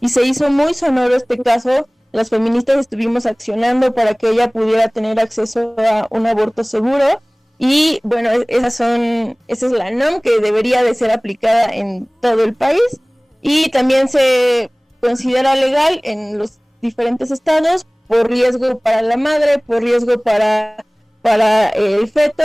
Y se hizo muy sonoro este caso. Las feministas estuvimos accionando para que ella pudiera tener acceso a un aborto seguro y bueno, e-, esas son, esa es la NOM que debería de ser aplicada en todo el país y también se considera legal en los diferentes estados por riesgo para la madre, por riesgo para, para el feto,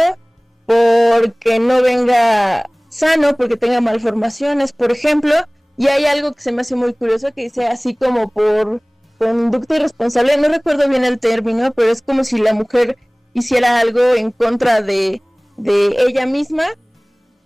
porque no venga sano, porque tenga malformaciones, por ejemplo. Y hay algo que se me hace muy curioso que dice así como por conducta irresponsable, no recuerdo bien el término, pero es como si la mujer hiciera algo en contra de, ella misma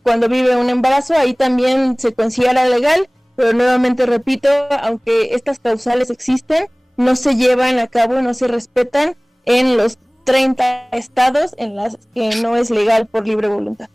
cuando vive un embarazo, ahí también se considera legal, pero nuevamente repito, aunque estas causales existen, no se llevan a cabo, no se respetan en los 30 estados en las que no es legal por libre voluntad.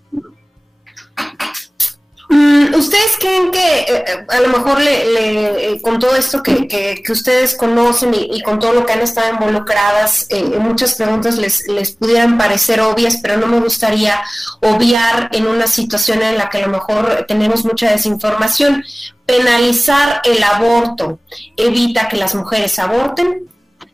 Mm, ¿Ustedes creen que eh, eh, a lo mejor le, eh, con todo esto que, ustedes conocen y, con todo lo que han estado involucradas, muchas preguntas les, les pudieran parecer obvias, pero no me gustaría obviar en una situación en la que a lo mejor tenemos mucha desinformación? penalizar el aborto evita que las mujeres aborten?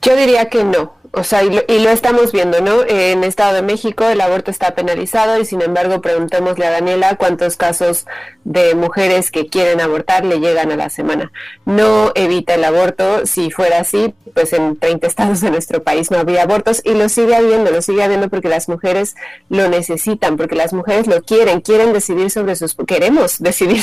Yo diría que no. O sea, y lo, estamos viendo, ¿no? En Estado de México el aborto está penalizado y sin embargo preguntémosle a Daniela cuántos casos de mujeres que quieren abortar le llegan a la semana. No evita el aborto, si fuera así, pues en 30 estados de nuestro país no habría abortos y lo sigue habiendo, lo sigue habiendo porque las mujeres lo necesitan, porque las mujeres lo quieren, quieren decidir sobre sus, queremos decidir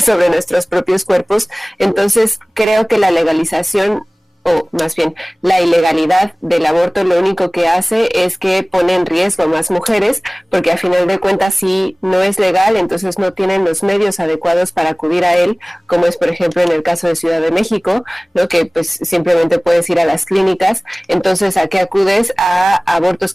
sobre nuestros propios cuerpos. Entonces creo que la legalización o más bien la ilegalidad del aborto lo único que hace es que pone en riesgo a más mujeres, porque a final de cuentas si no es legal, entonces no tienen los medios adecuados para acudir a él, como es por ejemplo en el caso de Ciudad de México, lo que pues simplemente puedes ir a las clínicas, entonces a qué acudes a abortos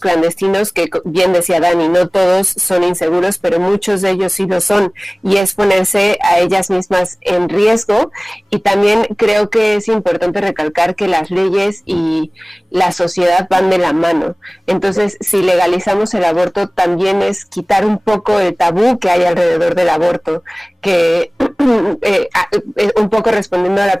clandestinos que bien decía Dani, no todos son inseguros, pero muchos de ellos sí lo son y es ponerse a ellas mismas en riesgo. Y también creo que es importante recalcar que las leyes y la sociedad van de la mano. Entonces, si legalizamos el aborto, también es quitar un poco el tabú que hay alrededor del aborto, que eh, eh, un poco respondiendo a la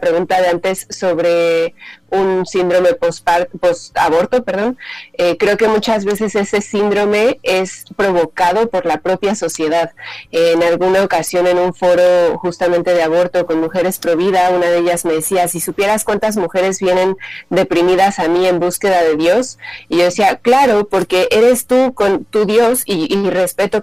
pregunta de antes sobre un síndrome post-aborto, perdón, eh, creo que muchas veces ese síndrome es provocado por la propia sociedad. en alguna ocasión en un foro justamente de aborto con mujeres pro vida, una de ellas me decía, si supieras cuántas mujeres vienen deprimidas a mí en búsqueda de Dios, y yo decía, claro, porque eres tú con tu Dios, y, y respeto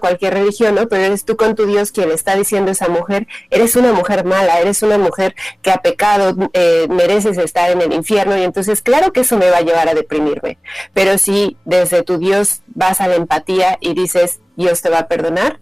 cualquier religión, ¿no? Pero eres tú con tu Dios quien está diciendo a mujer, eres una mujer mala, eres una mujer que ha pecado, eh, mereces estar en el infierno, y entonces claro que eso me va a llevar a deprimirme. Pero si desde tu Dios vas a la empatía y dices, Dios te va a perdonar,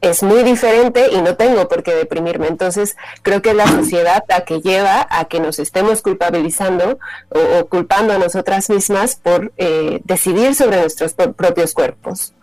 es muy diferente y no tengo por qué deprimirme. Entonces, creo que es la sociedad la que lleva a que nos estemos culpabilizando o, culpando a nosotras mismas por eh, decidir sobre nuestros propios cuerpos.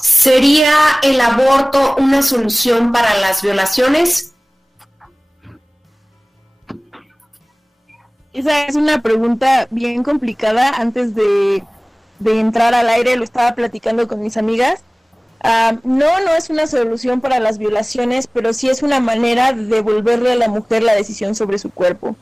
¿Sería el aborto una solución para las violaciones? Esa es una pregunta bien complicada. Antes de, entrar al aire lo estaba platicando con mis amigas. Ah, no, no es una solución para las violaciones, pero sí es una manera de devolverle a la mujer la decisión sobre su cuerpo.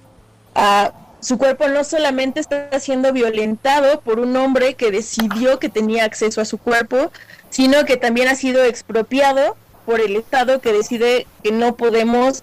Ah, su cuerpo no solamente está siendo violentado por un hombre que decidió que tenía acceso a su cuerpo, sino que también ha sido expropiado por el Estado que decide que no podemos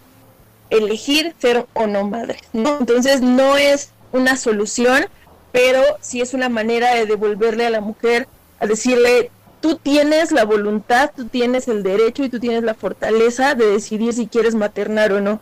elegir ser o no madre, ¿no? Entonces no es una solución, pero sí es una manera de devolverle a la mujer, a decirle, tú tienes la voluntad, tú tienes el derecho y tú tienes la fortaleza de decidir si quieres maternar o no.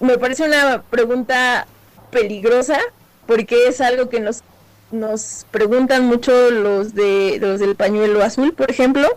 me parece una pregunta peligrosa porque es algo que nos, nos preguntan mucho los, de, los del pañuelo azul, por ejemplo,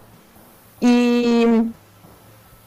y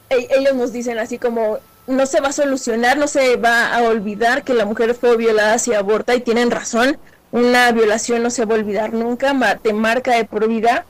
e-, ellos nos dicen así como no se va a solucionar, no se va a olvidar que la mujer fue violada si aborta y tienen razón, una violación no se va a olvidar nunca, te marca de por vida,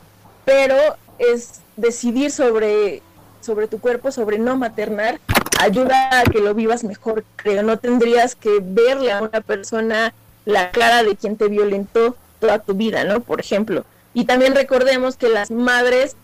pero es decidir sobre, sobre tu cuerpo, sobre no maternar, ayuda a que lo vivas mejor, creo, no tendrías que verle a una persona la cara de quien te violentó toda tu vida, ¿no? Por ejemplo. Y también recordemos que las madres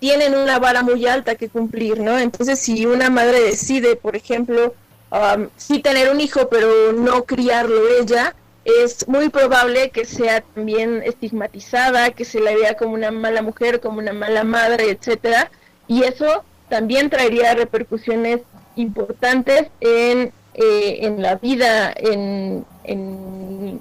tienen una vara muy alta que cumplir, ¿no? Entonces, si una madre decide, por ejemplo, um, sí tener un hijo, pero no criarlo ella, es muy probable que sea también estigmatizada, que se la vea como una mala mujer, como una mala madre, etcétera, y eso también traería repercusiones importantes en, eh, en la vida, en, en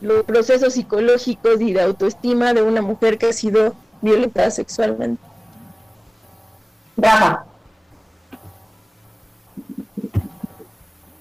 los procesos psicológicos y de autoestima de una mujer que ha sido violentada sexualmente.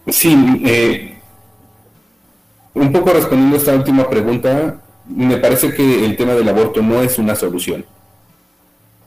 Sí, eh, un poco respondiendo a esta última pregunta, me parece que el tema del aborto no es una solución.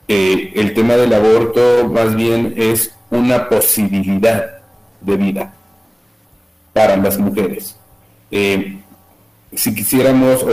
Eh, el tema del aborto más bien es una posibilidad de vida para las mujeres. Eh, si quisiéramos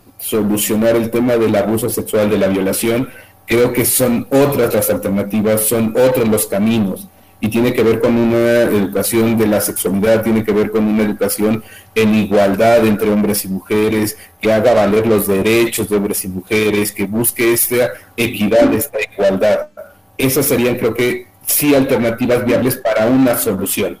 solucionar el tema del abuso sexual, de la violación, creo que son otras las alternativas, son otros los caminos. y tiene que ver con una educación de la sexualidad, tiene que ver con una educación en igualdad entre hombres y mujeres, que haga valer los derechos de hombres y mujeres, que busque esta equidad, esta igualdad. Esas serían, creo que, sí alternativas viables para una solución.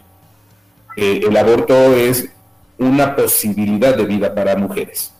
Eh, el aborto es una posibilidad de vida para mujeres.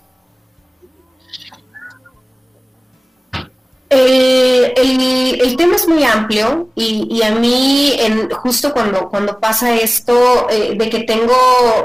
El, tema es muy amplio y, a mí en, justo cuando, cuando pasa esto eh, de que tengo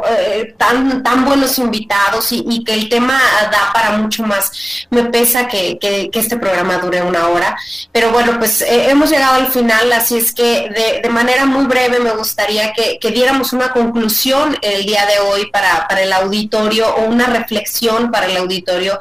eh, tan, tan buenos invitados y, que el tema da para mucho más, me pesa que, este programa dure una hora. Pero bueno, pues eh, hemos llegado al final, así es que de, manera muy breve me gustaría que, diéramos una conclusión el día de hoy para, el auditorio o una reflexión para el auditorio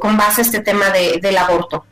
con base a este tema de, del aborto.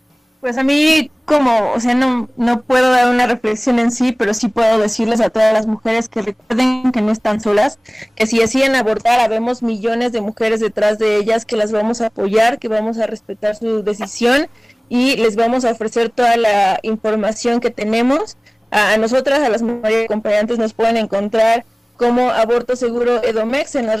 Pues a mí como, o sea, no, no puedo dar una reflexión en sí, pero sí puedo decirles a todas las mujeres que recuerden que no están solas, que si deciden abortar, habemos millones de mujeres detrás de ellas que las vamos a apoyar, que vamos a respetar su decisión y les vamos a ofrecer toda la información que tenemos. A, nosotras, a las mujeres acompañantes, nos pueden encontrar como Aborto Seguro Edomex en las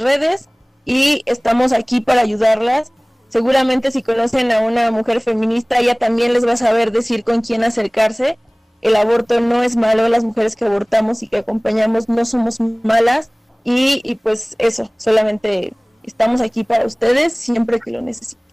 redes y estamos aquí para ayudarlas Seguramente si conocen a una mujer feminista, ella también les va a saber decir con quién acercarse. El aborto no es malo, las mujeres que abortamos y que acompañamos no somos malas. Y, y pues eso, solamente estamos aquí para ustedes siempre que lo necesiten.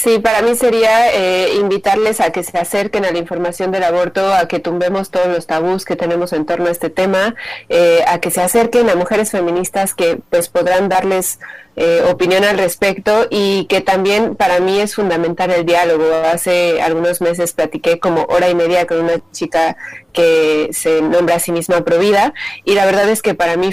Sí, para mí sería eh, invitarles a que se acerquen a la información del aborto, a que tumbemos todos los tabús que tenemos en torno a este tema, eh, a que se acerquen a mujeres feministas que pues podrán darles eh, opinión al respecto y que también para mí es fundamental el diálogo. Hace algunos meses platiqué como hora y media con una chica que se nombra a sí misma Provida y la verdad es que para mí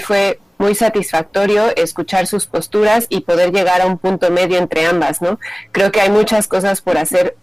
fue muy satisfactorio escuchar sus posturas y poder llegar a un punto medio entre ambas, ¿no? Creo que hay muchas cosas por hacer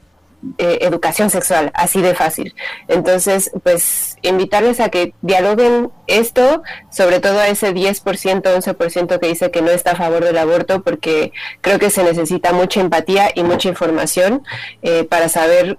eh, educación sexual, así de fácil. Entonces, pues invitarles a que dialoguen esto, sobre todo a ese 10%, 11% que dice que no está a favor del aborto, porque creo que se necesita mucha empatía y mucha información eh, para saber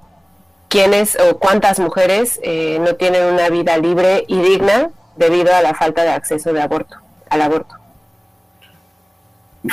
quiénes o cuántas mujeres eh, no tienen una vida libre y digna debido a la falta de acceso de aborto aborto.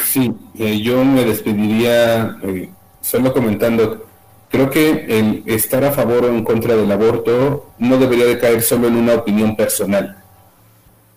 Sí, eh, yo me despediría eh, solo comentando, creo que el estar a favor o en contra del aborto no debería de caer solo en una opinión personal,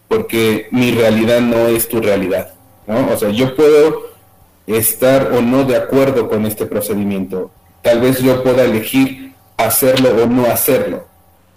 porque mi realidad no es tu realidad, ¿no? O sea, yo puedo estar o no de acuerdo con este procedimiento, tal vez yo pueda elegir hacerlo o no hacerlo,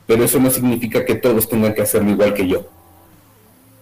pero eso no significa que todos tengan que hacerlo igual que yo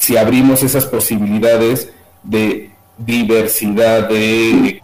si abrimos esas posibilidades de diversidad, de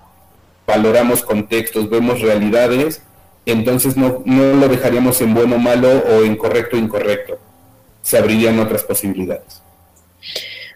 valoramos contextos, vemos realidades, entonces no, no lo dejaríamos en bueno o malo o en correcto incorrecto. Se abrirían otras posibilidades.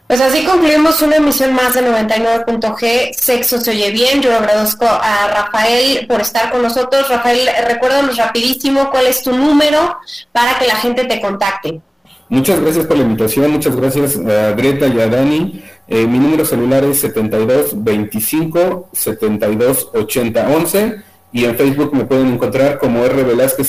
Pues así concluimos una emisión más de 99.g. Sexo se oye bien. Yo agradezco a Rafael por estar con nosotros. Rafael, recuérdanos rapidísimo cuál es tu número para que la gente te contacte. Muchas gracias por la invitación, muchas gracias a Greta y a Dani. Eh, mi número celular es 72 25 72 80 11 y en Facebook me pueden encontrar como R. Velázquez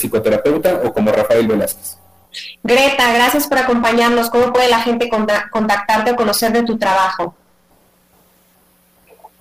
Psicoterapeuta o como Rafael Velázquez. Greta, gracias por acompañarnos. ¿Cómo puede la gente contactarte o conocer de tu trabajo?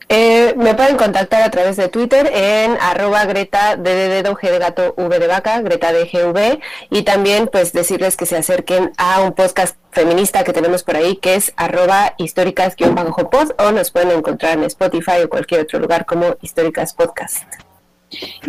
Eh, me pueden contactar a través de Twitter en arroba greta de de v de vaca, greta de gv y también pues decirles que se acerquen a un podcast feminista que tenemos por ahí que es arroba históricas-pod o nos pueden encontrar en Spotify o cualquier otro lugar como históricas podcast.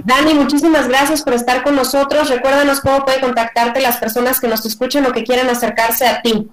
Dani, muchísimas gracias por estar con nosotros. Recuérdanos cómo puede contactarte las personas que nos escuchan o que quieran acercarse a ti.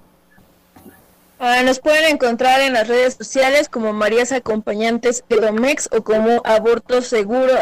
Ah, nos pueden encontrar en las redes sociales como Marías Acompañantes Edomex o como Aborto Seguro,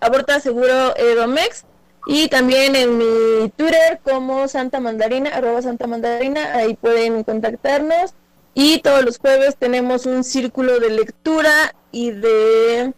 Aborta Seguro Edomex. Y también en mi Twitter como Santa Mandarina, arroba Santa Mandarina, ahí pueden contactarnos. Y todos los jueves tenemos un círculo de lectura y de,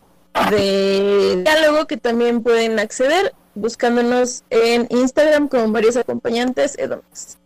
de diálogo que también pueden acceder buscándonos en Instagram como Marías Acompañantes Edomex.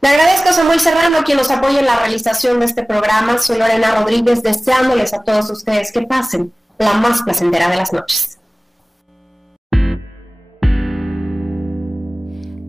Le agradezco a Samuel Serrano quien nos apoya en la realización de este programa. Soy Lorena Rodríguez deseándoles a todos ustedes que pasen la más placentera de las noches.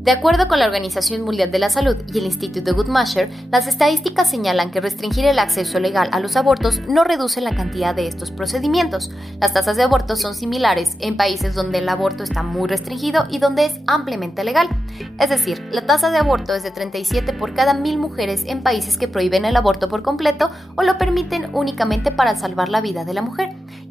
De acuerdo con la Organización Mundial de la Salud y el Instituto Guttmacher, las estadísticas señalan que restringir el acceso legal a los abortos no reduce la cantidad de estos procedimientos. Las tasas de abortos son similares en países donde el aborto está muy restringido y donde es ampliamente legal. Es decir, la tasa de aborto es de 37 por cada mil mujeres en países que prohíben el aborto por completo o lo permiten únicamente para salvar la vida de la mujer.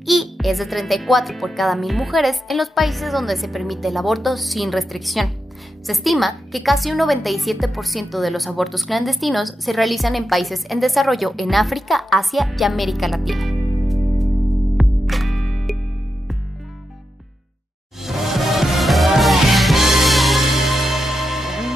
Y es de 34 por cada mil mujeres en los países donde se permite el aborto sin restricción. Se estima que casi un 97% de los abortos clandestinos se realizan en países en desarrollo en África, Asia y América Latina.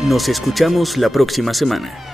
Nos escuchamos la próxima semana.